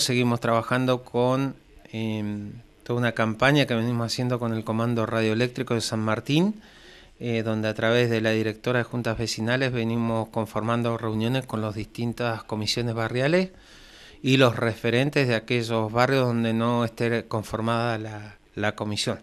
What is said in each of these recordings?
Seguimos trabajando con em, toda una campaña que venimos haciendo con el Comando Radioeléctrico de San Martín, eh, donde a través de la directora de juntas vecinales venimos conformando reuniones con las distintas comisiones barriales y los referentes de aquellos barrios donde no esté conformada la, comisión.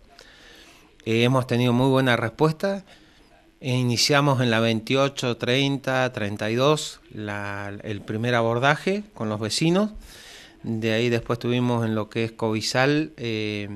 Eh, hemos tenido muy buena respuesta. E iniciamos en la 28, 30, 32 el primer abordaje con los vecinos de ahí después tuvimos en lo que es Covizal, eh,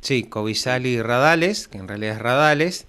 sí, Covizal y Radales, que en realidad es Radales,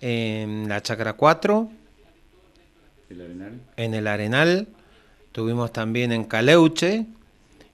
en la Chacra 4, en el Arenal, tuvimos también en Caleuche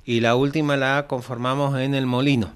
y la última la conformamos en el Molino.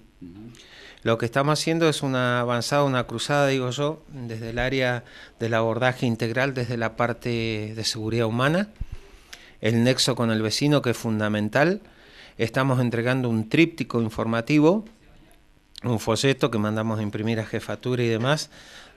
Lo que estamos haciendo es una avanzada, una cruzada, digo yo, desde el área del abordaje integral, desde la parte de seguridad humana el nexo con el vecino que es fundamental. Estamos entregando un tríptico informativo, un folleto que mandamos a imprimir a jefatura y demás,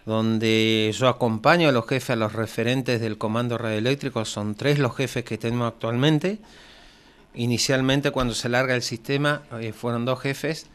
donde yo acompaño a los jefes, a los referentes del comando radioeléctrico, son tres los jefes que tenemos actualmente. Inicialmente cuando se larga el sistema eh, fueron dos jefes,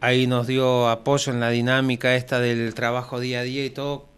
ahí nos dio apoyo en la dinámica esta del trabajo día a día y todo,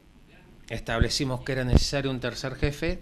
establecimos que era necesario un tercer jefe,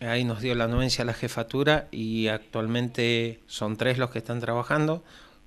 Ahí nos dio la anuencia a la jefatura y actualmente son tres los que están trabajando,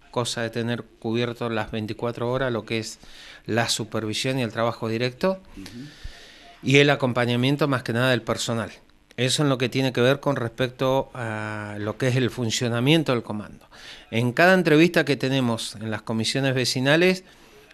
cosa de tener cubierto las 24 horas lo que es la supervisión y el trabajo directo y el acompañamiento más que nada del personal. Eso en lo que tiene que ver con respecto a lo que es el funcionamiento del comando. En cada entrevista que tenemos en las comisiones vecinales,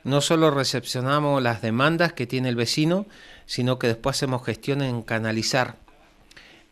no solo recepcionamos las demandas que tiene el vecino, sino que después hacemos gestión en canalizar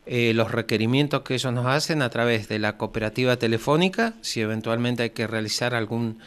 eh, los requerimientos que ellos nos hacen a través de la cooperativa telefónica, si eventualmente hay que realizar algún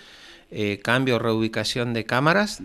eh, cambio o reubicación de cámaras.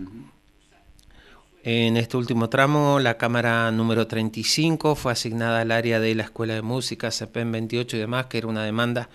En este último tramo, la cámara número 35 fue asignada al área de la Escuela de Música, CPEN 28 y demás, que era una demanda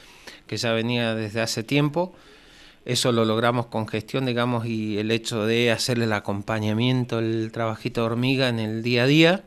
que ya venía desde hace tiempo. Eso lo logramos con gestión, digamos, y el hecho de hacerle el acompañamiento, el trabajito de hormiga en el día a día.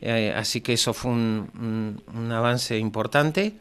Eh, así que eso fue un, avance importante.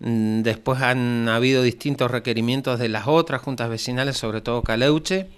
Mm, después han habido distintos requerimientos de las otras juntas vecinales, sobre todo Caleuche,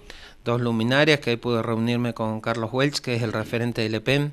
dos luminarias, que ahí pude reunirme con Carlos Welch, que es el referente del EPEM.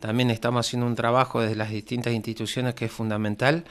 También estamos haciendo un trabajo desde las distintas instituciones que es fundamental.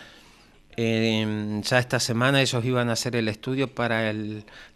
Eh, ya esta semana ellos iban a hacer el estudio para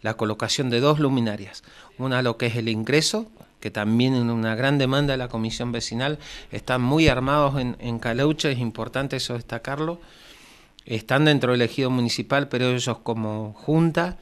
la colocación de dos luminarias. Una lo que es el ingreso, que también en una gran demanda de la comisión vecinal, están muy armados en, en Caleuche, es importante eso destacarlo, están dentro del ejido municipal, pero ellos como junta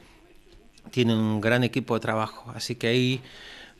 tienen un gran equipo de trabajo, así que ahí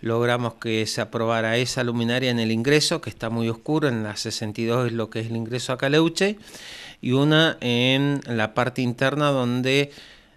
logramos que se aprobara esa luminaria en el ingreso, que está muy oscuro, en la 62 es lo que es el ingreso a Caleuche, y una en la parte interna donde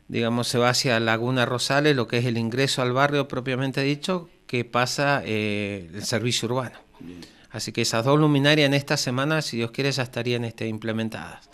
digamos se va hacia Laguna Rosales, lo que es el ingreso al barrio propiamente dicho, que pasa eh, el servicio urbano. Así que esas dos luminarias en esta semana, si Dios quiere, ya estarían este, implementadas.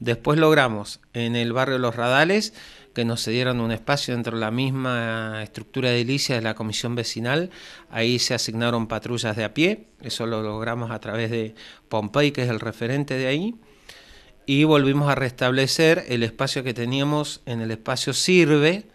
Después logramos en el barrio Los Radales que nos cedieran un espacio dentro de la misma estructura de edilicia de la comisión vecinal. Ahí se asignaron patrullas de a pie, eso lo logramos a través de Pompey, que es el referente de ahí. Y volvimos a restablecer el espacio que teníamos en el espacio Sirve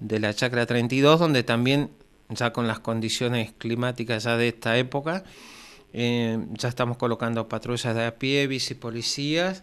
de la Chacra 32, donde también ya con las condiciones climáticas ya de esta época. Eh, ya estamos colocando patrullas de a pie, bici policías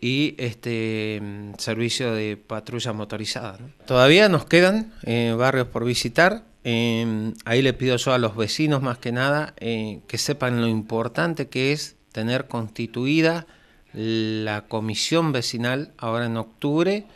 y este servicio de patrulla motorizada. Todavía nos quedan eh, barrios por visitar. Eh, ahí le pido yo a los vecinos más que nada que sepan lo importante que es tener constituida la comisión vecinal ahora en octubre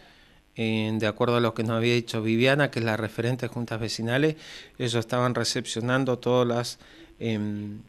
de acuerdo a lo que nos había dicho Viviana, que es la referente de juntas vecinales, ellos estaban recepcionando todos las, em,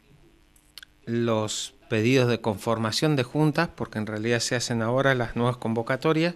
los pedidos de conformación de juntas, porque en realidad se hacen ahora las nuevas convocatorias.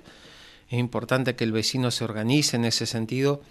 Es importante que el vecino se organice en ese sentido.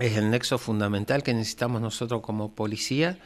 Es el nexo fundamental que necesitamos nosotros como policía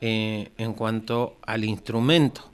eh, en cuanto al instrumento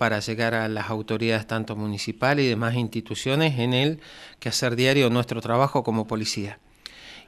para llegar a las autoridades tanto municipales y demás instituciones en el hacer diario nuestro trabajo como policía.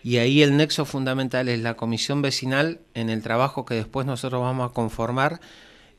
Y ahí el nexo fundamental es la comisión vecinal en el trabajo que después nosotros vamos a conformar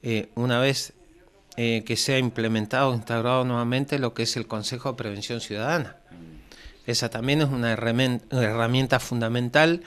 eh, una vez eh, que sea implementado, instaurado nuevamente lo que es el Consejo de Prevención Ciudadana. Esa también es una herramienta fundamental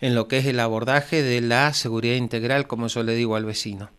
en lo que es el abordaje de la seguridad integral, como yo le digo al vecino.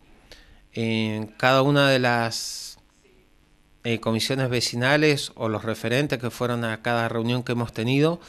En cada una de las eh, comisiones vecinales o los referentes que fueron a cada reunión que hemos tenido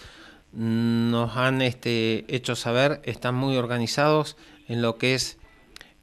nos han este, hecho saber, están muy organizados en lo que es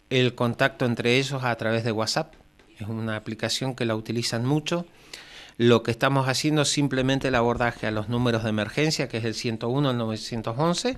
el contacto entre ellos a través de WhatsApp. Es una aplicación que la utilizan mucho. Lo que estamos haciendo es simplemente el abordaje a los números de emergencia, que es el 101, el 911,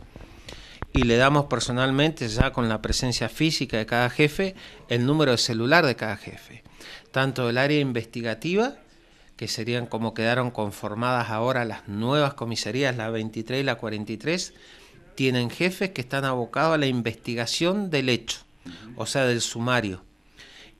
y le damos personalmente, ya con la presencia física de cada jefe, el número de celular de cada jefe. Tanto el área investigativa, que serían como quedaron conformadas ahora las nuevas comisarías, la 23 y la 43, tienen jefes que están abocados a la investigación del hecho, o sea, del sumario.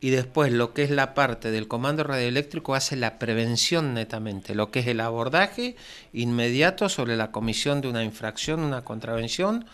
Y después lo que es la parte del comando radioeléctrico hace la prevención netamente, lo que es el abordaje inmediato sobre la comisión de una infracción, una contravención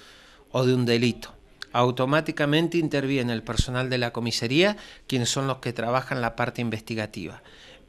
o de un delito. Automáticamente interviene el personal de la comisaría, quienes son los que trabajan la parte investigativa.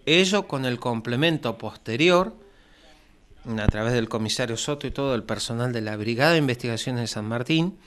Ello con el complemento posterior, a través del comisario Soto y todo el personal de la Brigada de Investigaciones de San Martín,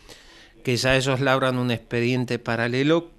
que ya ellos labran un expediente paralelo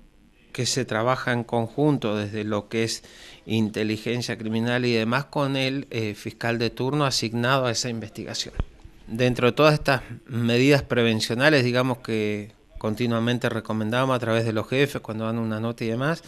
que se trabaja en conjunto desde lo que es inteligencia criminal y demás con el eh, fiscal de turno asignado a esa investigación. Dentro de todas estas medidas prevencionales, digamos que continuamente recomendamos a través de los jefes cuando dan una nota y demás,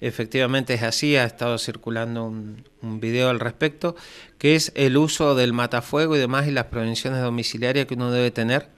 efectivamente es así, ha estado circulando un, video al respecto, que es el uso del matafuego y demás y las prevenciones domiciliarias que uno debe tener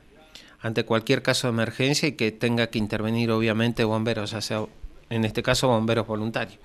ante cualquier caso de emergencia y que tenga que intervenir obviamente bomberos, ya sea en este caso bomberos voluntarios.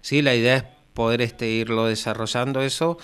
¿Sí? La idea es poder este, irlo desarrollando eso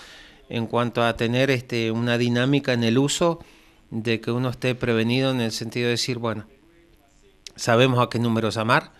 en cuanto a tener este, una dinámica en el uso de que uno esté prevenido en el sentido de decir, bueno, sabemos a qué números llamar,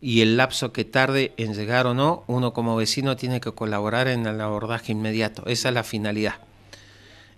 y el lapso que tarde en llegar o no, uno como vecino tiene que colaborar en el abordaje inmediato. Esa es la finalidad.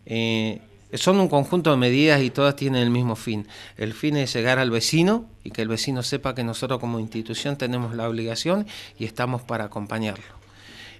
Eh, son un conjunto de medidas y todas tienen el mismo fin. El fin es llegar al vecino y que el vecino sepa que nosotros como institución tenemos la obligación y estamos para acompañarlo.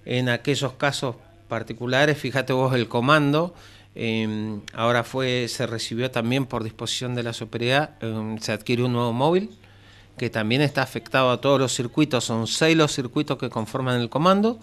En aquellos casos particulares, fíjate vos el comando, eh, ahora fue, se recibió también por disposición de la superioridad, eh, se adquirió un nuevo móvil que también está afectado a todos los circuitos, son seis los circuitos que conforman el comando,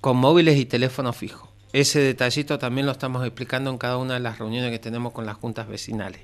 con móviles y teléfono fijo. Ese detallito también lo estamos explicando en cada una de las reuniones que tenemos con las juntas vecinales.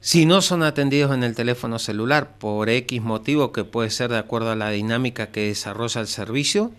Si no son atendidos en el teléfono celular por X motivo, que puede ser de acuerdo a la dinámica que desarrolla el servicio,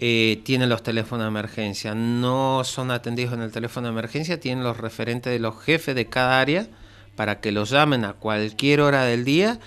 eh, tienen los teléfonos de emergencia. No son atendidos en el teléfono de emergencia, tienen los referentes de los jefes de cada área para que los llamen a cualquier hora del día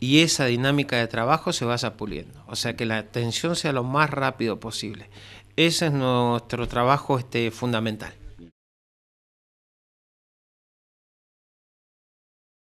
y esa dinámica de trabajo se vaya puliendo. O sea, que la atención sea lo más rápido posible. Ese es nuestro trabajo este, fundamental.